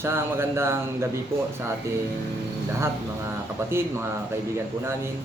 Isang magandang gabi po sa ating lahat, mga kapatid, mga kaibigan po namin.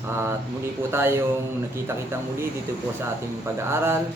At muli po tayong nakita-kitang muli dito po sa ating pag-aaral,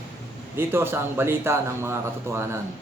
dito sa ang balita ng mga katotohanan.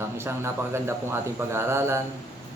At ang isang napakaganda pong ating pag-aaralan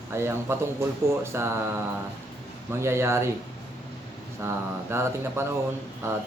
ay ang patungkol po sa mangyayari sa darating na panahon at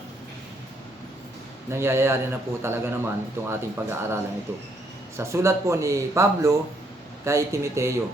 nangyayari na po talaga naman itong ating pag-aaralan ito. Sa sulat po ni Pablo kay Timoteo,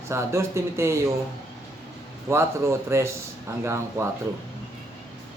sa 2 Timoteo 4:3 hanggang 4.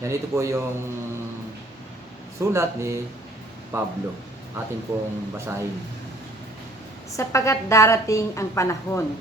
Yan ito po yung sulat ni Pablo. Atin pong basahin. Sapagat darating ang panahon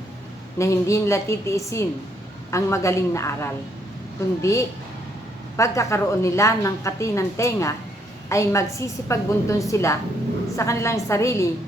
na hindi nila titiisin ang magaling na aral, kundi pagkakaroon nila ng katinang tenga ay magsisipagbunton sila sa kanilang sarili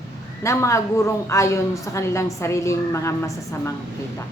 ng mga gurong ayon sa kanilang sariling mga masasamang kita.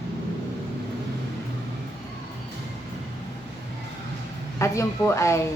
At yun po ay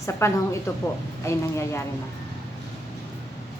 sa panahong ito po ay nangyayari na.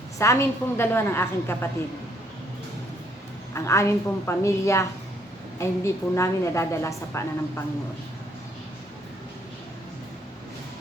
Sa amin pong dalawa ng aking kapatid, ang amin pong pamilya ay hindi po namin nadadala sa paanan ng Panginoon.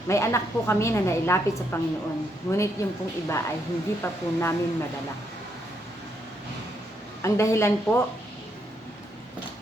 May anak po kami na nailapit sa Panginoon, ngunit yung pong iba ay hindi pa po namin madala. Ang dahilan po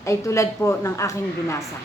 ay tulad po ng aking binasa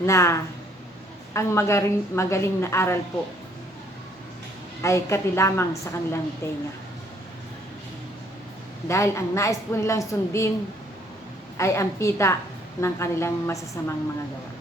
na ang magaling, magaling na aral po ay katilamang sa kanilang tenga. Dahil ang nais po nilang sundin ay ang pita ng kanilang masasamang mga gawa.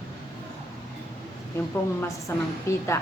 Yung pong masasamang pita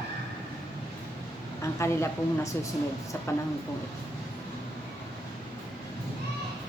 ang kanila pong nasusunod sa panahon pong ito.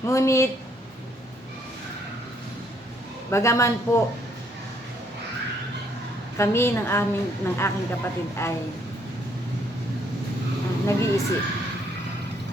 Ngunit, bagaman po kami ng aming ng aking kapatid ay ah, nag-iisip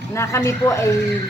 na kami po ay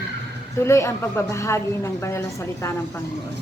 tuloy ang pagbabahagi ng banal na salita ng Panginoon.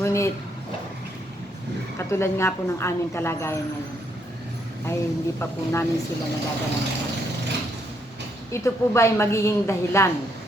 Ngunit katulad nga po ng aming kalagayan ngayon ay hindi pa po namin sila nadadala. Ito po ba ay magiging dahilan?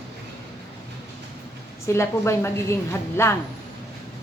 Sila po ba ay magiging hadlang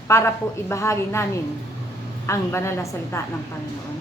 para po ibahagi namin ang banal na salita ng Panginoon?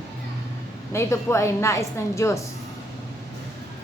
Na ito po ay nais ng Diyos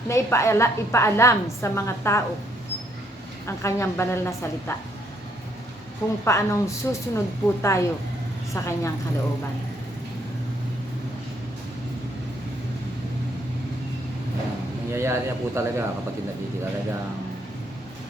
na ipaala, ipaalam sa mga tao ang kanyang banal na salita kung paanong susunod po tayo sa kanyang kalooban. Nangyayari na po talaga kapatid na Vicky. Talagang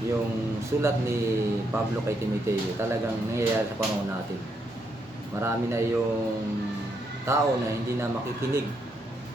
yung sulat ni Pablo kay Timoteo talagang nangyayari sa panahon natin. Marami na yung tao na hindi na makikinig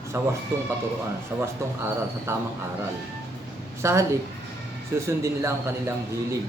sa wastong katuruan, sa wastong aral, sa tamang aral. Sa halip, susundin nila ang kanilang hilig,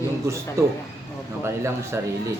yung gusto ng kanilang sarili.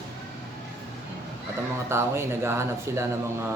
At ang mga tao ngayon, naghahanap sila ng mga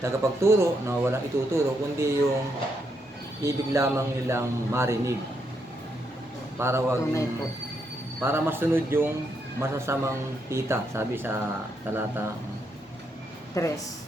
tagapagturo na walang ituturo, kundi yung ibig lamang nilang marinig. Para wag po. para masunod yung masasamang tita, sabi sa talata Tres.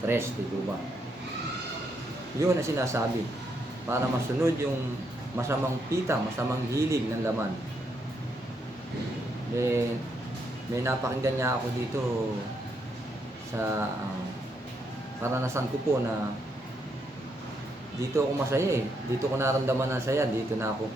3, di ba? Yun ang sinasabi. Para masunod yung masamang pita, masamang hilig ng laman. May, may napakinggan niya ako dito sa ah, karanasan ko po na dito ako masaya eh. Dito ko naramdaman ng saya, dito na ako.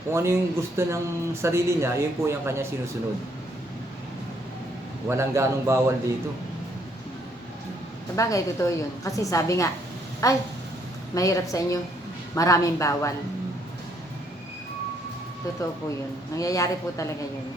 Kung ano yung gusto ng sarili niya, yun po yung kanya sinusunod. Walang ganong bawal dito. Sabagay, totoo yun. Kasi sabi nga, ay, mahirap sa inyo. Maraming bawal. Totoo po yun. Nangyayari po talaga yun.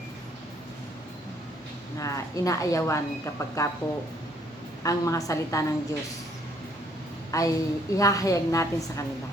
Na inaayawan kapag ka po ang mga salita ng Diyos ay ihahayag natin sa kanila.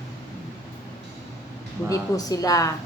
Hindi po sila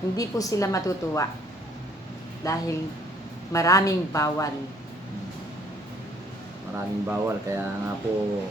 hindi po sila matutuwa dahil maraming bawal. maraming bawal kaya nga po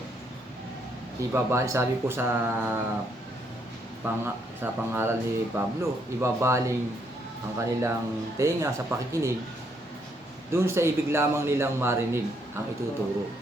ibabal sabi po sa pang, sa pangalan ni Pablo ibabaling ang kanilang tenga sa pakikinig doon sa ibig lamang nilang marinig ang ituturo.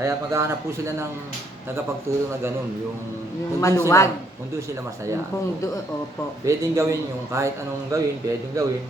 Kaya maghahanap po sila ng tagapagturo na ganun, yung, Yung kung doon maluwag. Sila, kung doon sila masaya. Yung kung do- opo. Pwedeng gawin yung kahit anong gawin, pwedeng gawin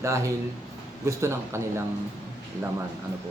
dahil gusto ng kanilang laman. Ano po.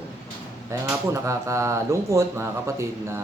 Kaya nga po nakakalungkot mga kapatid na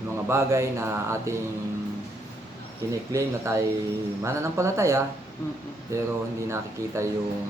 mga bagay na ating kiniklaim na tayo mananampalataya Mm-mm. pero hindi nakikita yung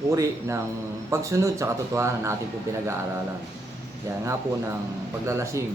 uri ng pagsunod sa katotohanan na ating po pinag-aaralan. Kaya nga po ng paglalasing.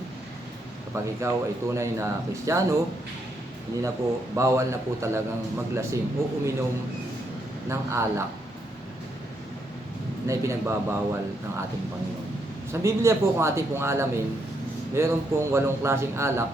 Kapag ikaw ay tunay na Kristiyano, hindi na po, bawal na po talagang maglasing o uminom ng alak na ipinagbabawal ng ating Panginoon. Sa Biblia po, kung ating pong alamin, meron pong walong klaseng alak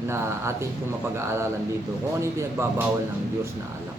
na ating pong mapag-aaralan dito kung ano yung pinagbabawal ng Diyos na alak.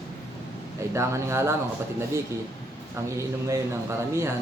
Ay dangan nga lamang kapatid na Vicky, ang iinom ngayon ng karamihan,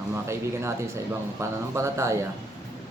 ng mga kaibigan natin sa ibang pananampalataya,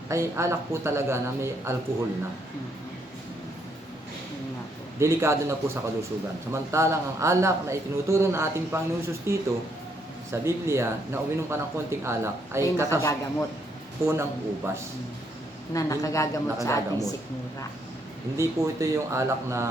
ay alak po talaga na may alkohol na. Po. Delikado na po sa kalusugan. Samantalang ang alak na itinuturo ng ating Panginoon dito sa Biblia na uminom ka ng konting alak Ay ay nakagagamot. po ng ubas. Na nakagagamot sa ating Nakagagamot. sikmura. Hindi po ito yung alak na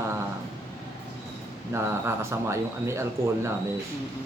nakakasama, yung may alcohol na. May, Mm-mm.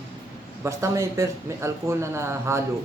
basta may, may alcohol na nahalo,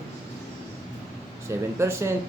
7%, 10%,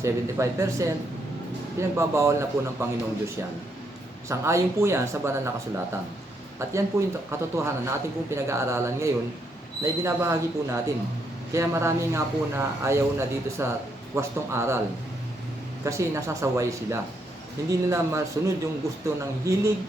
75%, pinagbabawal na po ng Panginoong Diyos yan. Sang-ayon po yan sa banal na kasulatan. At yan po yung katotohanan na ating pong pinag-aaralan ngayon na ibinabahagi po natin. Kaya marami nga po na ayaw na dito sa wastong aral. Kasi nasasaway sila. Hindi nila masunod yung gusto ng hilig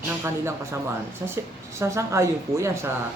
ng kanilang kasamaan. Sa, sa sang-ayon po yan sa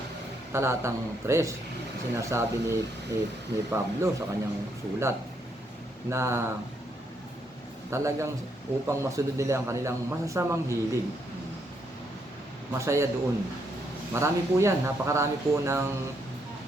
talatang 3. Sinasabi ni, ni, ni Pablo sa kanyang sulat na talagang upang masunod nila ang kanilang masasamang hilig. Masaya doon. Marami po yan. Napakarami po ng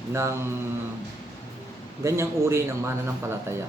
ng ganyang uri ng mananampalataya.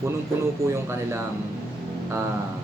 Punong-puno po yung kanilang ah,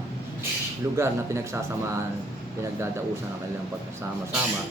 lugar na pinagsasamaan, pinagdadausan ng kanilang pagkasama-sama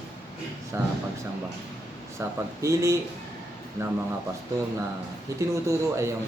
sa pagsamba. Sa pagpili ng mga pastor na itinuturo ay yung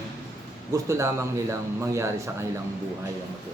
gusto lamang nilang mangyari sa kanilang buhay. Ano po.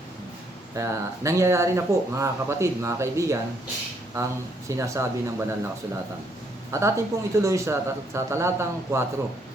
Kaya nangyayari na po mga kapatid, mga kaibigan, ang sinasabi ng banal na kasulatan. At atin pong ituloy sa, sa talatang 4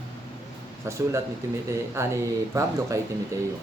sa sulat ni, Timoteo, ah, ni Pablo kay Timoteo.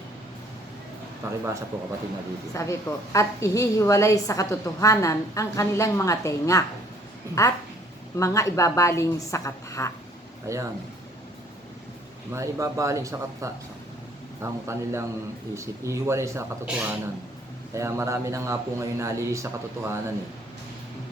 Pakibasa po kapatid na dito. Sabi po, at ihihiwalay sa katotohanan ang kanilang mga tenga at mga ibabaling sa katha. Ayan. Maibabaling sa kata ang kanilang isip. Ihiwalay sa katotohanan. Kaya marami na nga po ngayon nalilis sa katotohanan eh.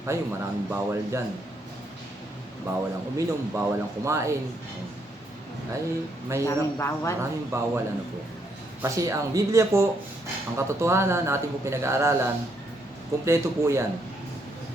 Ay, maraming bawal dyan. Bawal ang uminom, bawal ang kumain. Ay, mahirap. Maraming bawal. Maraming bawal, ano po. Kasi ang Biblia po, ang katotohanan na ating po pinag-aaralan, kumpleto po yan.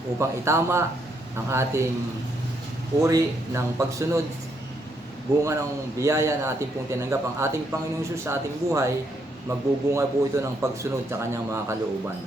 Upang itama ang ating uri ng pagsunod, bunga ng biyaya na ating pong tinanggap ang ating Panginoong Jesus sa ating buhay, magbubunga po ito ng pagsunod sa kanyang mga kalooban.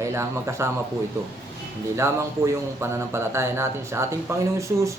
Kailangan magkasama po ito. Hindi lamang po yung pananampalataya natin sa ating Panginoong Jesus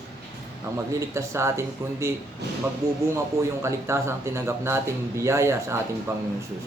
ang magliligtas sa atin, kundi magbubunga po yung kaligtasan tinanggap nating biyaya sa ating Panginoong Jesus.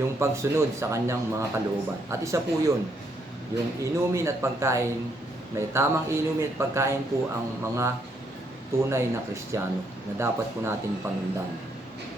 Yung pagsunod sa kanyang mga kalooban. At isa po yun, yung inumin at pagkain, may tamang inumin at pagkain po ang mga tunay na Kristiyano na dapat po natin panundan.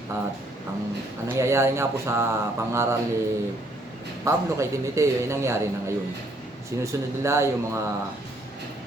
At ang, ang nangyayari nga po sa pangaral ni Pablo kay Timoteo ay nangyari na ngayon. Sinusunod nila yung mga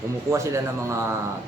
kumukuha sila ng mga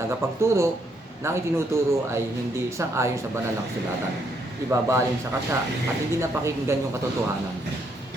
tagapagturo na ang itinuturo ay hindi sang-ayon sa banal na kasulatan. Ibabalin sa kasa at hindi napakinggan yung katotohanan.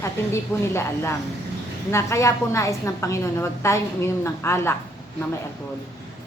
At hindi po nila alam na kaya po nais ng Panginoon na huwag tayong uminom ng alak na may alcohol.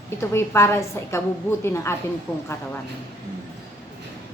Ito po ay para sa ikabubuti ng ating pong katawan.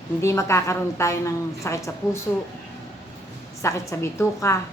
Hindi makakaroon tayo ng sakit sa puso, sakit sa bituka.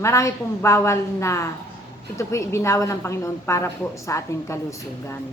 Marami pong bawal na ito po ibinawal ng Panginoon para po sa ating kalusugan.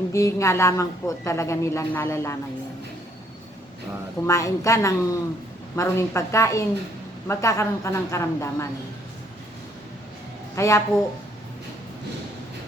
Hindi nga lamang po talaga nila nalalaman yun. Kumain ka ng maruming pagkain, magkakaroon ka ng karamdaman. Kaya po,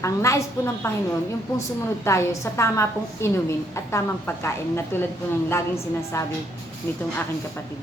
ang nais po ng Panginoon, yung pong sumunod tayo sa tama pong inumin at tamang pagkain na tulad po ng laging sinasabi nitong aking kapatid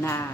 na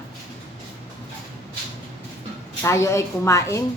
tayo ay kumain,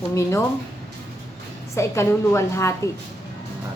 uminom sa ikaluluwalhati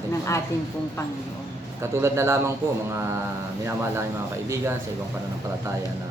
ng ating pong Panginoon. Katulad na lamang po mga minamahal namin mga kaibigan sa ibang pananampalataya na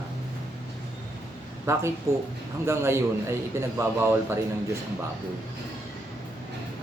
bakit po hanggang ngayon ay ipinagbabawal pa rin ng Diyos ang baboy.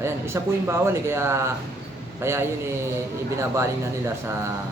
Ayan, isa po yung bawal eh, kaya kaya yun eh, ibinabaling na nila sa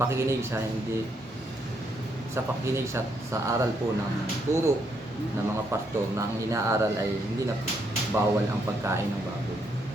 pakikinig sa hindi sa pakikinig sa, sa aral po ng turo ng mga pastor na ang inaaral ay hindi na bawal ang pagkain ng baboy.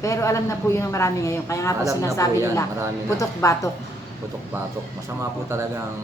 Pero alam na po yun ng marami ngayon. Kaya nga po Alam na sinasabi po yan, nila, marami na. putok-batok. Putok-batok. Masama po talagang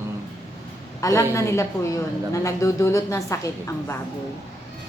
Alam Okay. na nila po yun, Alam. na nagdudulot ng sakit ang baboy.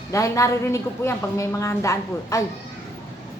Dahil naririnig ko po yan, pag may mga handaan po, ay,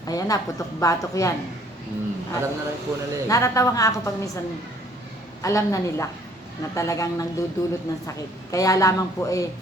ayan na, putok-batok yan. Hmm, alam na rin po nila eh. Naratawa nga ako pag minsan, alam na nila na talagang nagdudulot ng sakit. Kaya lamang po eh,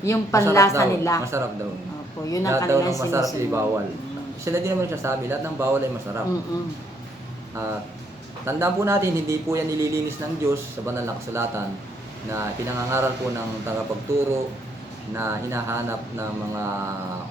yung Masarap panlasa daw, nila. Masarap daw. Opo, yun ang Lahat daw kanilang ng masarap ay sinusunod. bawal. Mm. Sila din naman nagsasabi, lahat ng bawal ay masarap. Mm-mm. At tandaan po natin, hindi po yan nililinis ng Diyos sa banal na kasulatan na pinangangaral po ng tagapagturo na hinahanap ng mga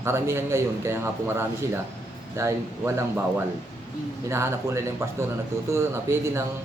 karamihan ngayon, kaya nga po marami sila, dahil walang bawal. Mm. hinahanap po nila yung pastor na nagtuturo na pwede nang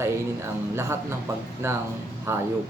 kainin ang lahat ng pag ng hayop.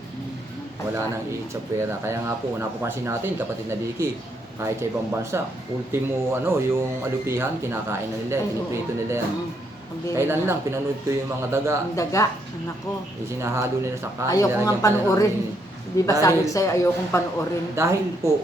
Wala nang iit sa pera. Kaya nga po, napapansin natin, kapatid na Vicky, kahit sa ibang bansa, ultimo ano, yung alupihan, kinakain na nila, Ay, piniprito oo. nila yan. Mm. Ang Kailan lang, pinanood ko yung mga daga, Ang daga, nako. isinahalo nila sa kanin. Ayoko lalagyan nga pa panuorin. ng- Di ba sabi ko Dahil- sa'yo, ayokong panuorin. Dahil po,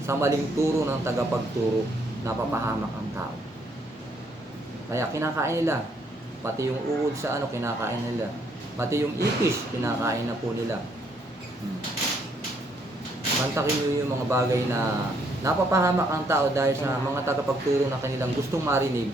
sa maling turo ng tagapagturo, napapahamak ang tao. Kaya kinakain nila. Pati yung uod sa ano, kinakain nila. Pati yung ipis, kinakain na po nila. Hmm. Mantakin nyo yung mga bagay na napapahamak ang tao dahil sa mga tagapagturo na kanilang gustong marinig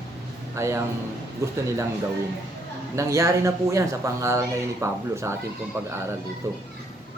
ay ang gusto nilang gawin. Nangyari na po yan sa pangaral ngayon ni Pablo sa ating pong pag-aaral dito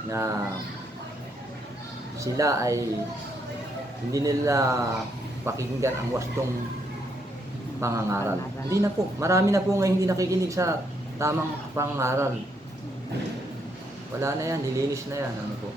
na sila ay hindi nila pakinggan ang wastong pangangaral. Hindi na po. Marami na po ngayon hindi nakikinig sa tamang pangangaral. Wala na yan. Nilinis na yan. Ano po.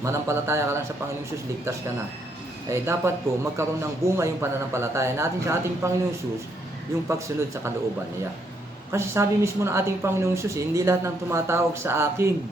Manampalataya ka lang sa Panginoong Jesus, ligtas ka na. Eh dapat po magkaroon ng bunga yung pananampalataya natin sa ating Panginoong Jesus, yung pagsunod sa kalooban niya. Kasi sabi mismo ng ating Panginoong Jesus, eh, hindi lahat ng tumatawag sa akin,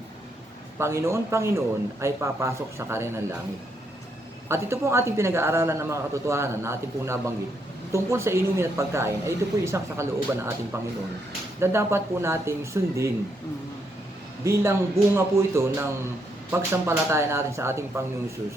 Panginoon, Panginoon, ay papasok sa kare ng langit. At ito pong ating pinag-aaralan ng mga katotohanan na ating pong nabanggit tungkol sa inumin at pagkain, ay ito po isang sa kalooban ng ating Panginoon na dapat po nating sundin Mm. bilang bunga po ito ng pagsampalataya natin sa ating Panginoong Jesus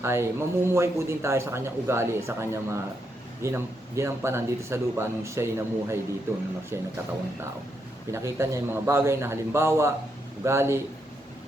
ay mamumuhay po din tayo sa kanyang ugali sa kanyang mga ginam, ginampanan dito sa lupa nung siya'y namuhay dito nung siya'y nagkatawang tao. Pinakita niya yung mga bagay na halimbawa, ugali,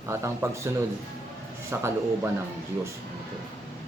at ang pagsunod sa kalooban ng Diyos. Po.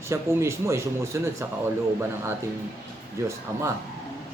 Siya po mismo ay sumusunod sa kalooban ng ating Diyos Ama.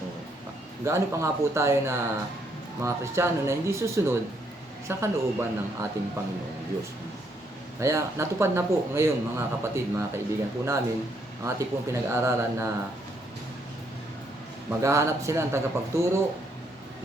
O, Gaano pa nga po tayo na mga Kristiyano na hindi susunod sa kalooban ng ating Panginoong Diyos. Kaya natupad na po ngayon mga kapatid, mga kaibigan po namin, ang ating pong pinag-aralan na maghahanap sila ng tagapagturo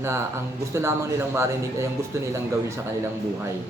na ang gusto lamang nilang marinig ay ang gusto nilang gawin sa kanilang buhay.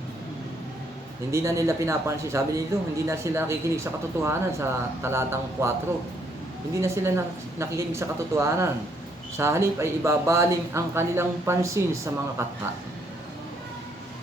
Hindi na nila pinapansin, sabi nito, hindi na sila nakikinig sa katotohanan sa talatang 4. Hindi na sila nak- nakikinig sa katotohanan. Sa halip ay ibabaling ang kanilang pansin sa mga katha.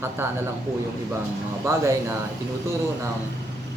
Kata na lang po yung ibang mga bagay na itinuturo ng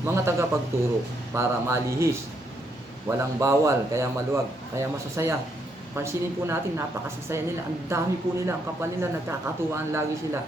mga tagapagturo para malihis. Walang bawal, kaya maluwag, kaya masasaya. Pansinin po natin, napakasasaya nila. Ang dami po nila, ang kapal nila, nagkakatuwaan lagi sila.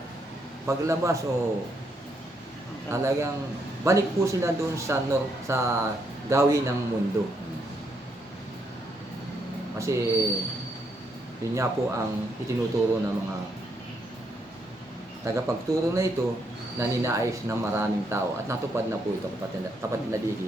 Paglabas o talagang balik po sila doon sa nor sa gawin ng mundo. Kasi yun nga po ang itinuturo ng mga tagapagturo na ito na ninais ng maraming tao at natupad na po ito kapatid, kapatid na Didi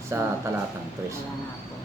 sa talatang 3 Wala na po.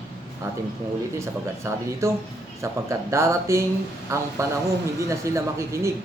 ating pungulitin sapagkat sabi dito sapagkat darating ang panahon hindi na sila makikinig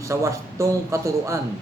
sa wastong katuruan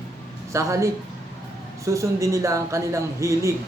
sa halip susundin nila ang kanilang hilig.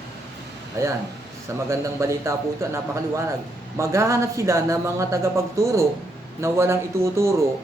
Ayan sa magandang balita po ito napakaliwanag. Maghahanap sila ng mga tagapagturo na walang ituturo,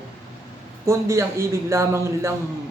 kundi ang ibig lamang nilang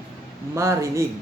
marinig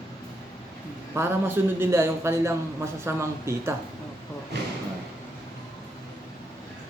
para masunod nila yung kanilang masasamang tita.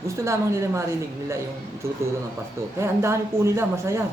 Gusto lamang nila marinig nila yung tuturo ng pastor. Kaya ang dami po nila, masaya.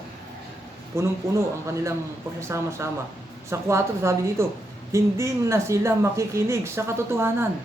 Punong-puno ang kanilang pagsasama-sama. Sa 4, sabi dito, hindi na sila makikinig sa katotohanan.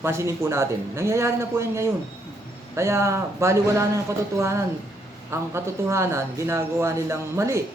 Pansinin po natin, nangyayari na po yan ngayon. Kaya baliwala na ang katotohanan. Ang katotohanan, ginagawa nilang mali.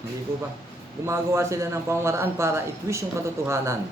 Hindi po ba? Gumagawa sila ng pamamaraan para i-twist yung katotohanan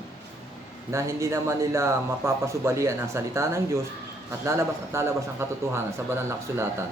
na hindi naman nila mapapasubalian ang salita ng Diyos at lalabas at lalabas ang katotohanan sa banal na kasulatan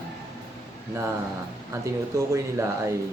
na ang tinutukoy nila ay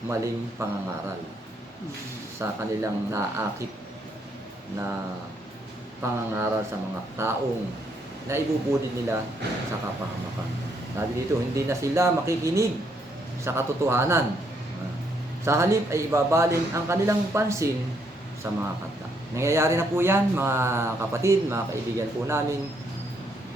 maling pangangaral sa kanilang naakit na pangangaral sa mga taong na ibubudin nila sa kapahamakan. Sabi dito, hindi na sila makikinig sa katotohanan. Sa halip ay ibabaling ang kanilang pansin sa mga kanta. Nangyayari na po yan, mga kapatid, mga kaibigan po namin,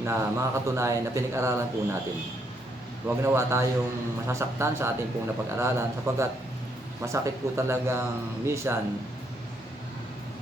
na mga katunayan na pinag-aralan po natin. Huwag nawa tayong masasaktan sa ating pong napag-aralan sapagkat masakit po talagang minsan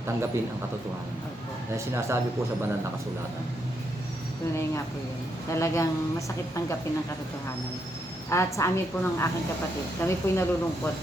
tanggapin ang katotohanan. Opo. Na sinasabi po sa banal na kasulatan. Tunay nga po yun. Talagang masakit tanggapin ang katotohanan. At sa amin po ng aking kapatid, kami po'y nalulungkot.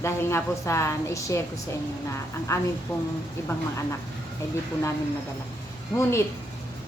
Dahil nga po sa na-share ko sa inyo na ang amin pong ibang mga anak ay di po namin nadala. Ngunit,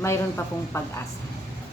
mayroon pa pong pag-asa.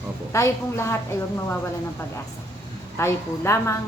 Opo. Tayo pong lahat ay huwag mawawala ng pag-asa. Tayo po lamang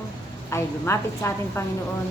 ay lumapit sa ating Panginoon,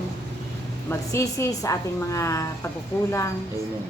magsisi sa ating mga pagkukulang, Amen.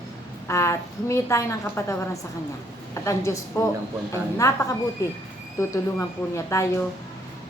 at humingi tayo ng kapatawaran sa Kanya. At ang Diyos po ang ay napakabuti. Tutulungan po niya tayo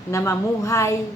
na mamuhay,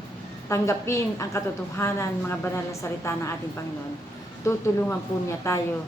tanggapin ang katotohanan, mga banal na salita ng ating Panginoon. Tutulungan po niya tayo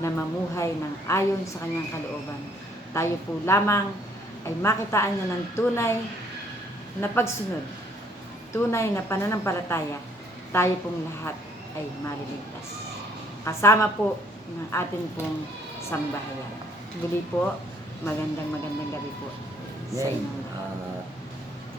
na mamuhay ng ayon sa kanyang kalooban. Tayo po lamang ay makitaan niya ng tunay na pagsunod, tunay na pananampalataya, tayo pong lahat ay maliligtas. Kasama po ng ating pong sambahayan. Muli po, magandang magandang gabi po sa Yan. inyo.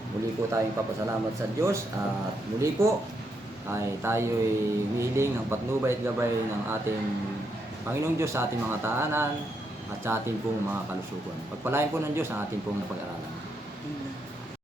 Muli po tayong papasalamat sa Diyos at muli po ay tayo'y humihiling ang patnubay at gabay ng ating Panginoong Diyos sa ating mga taanan at sa ating pong mga kalusugan. Pagpalain po ng Diyos ang ating pong napag-aralan. Amen.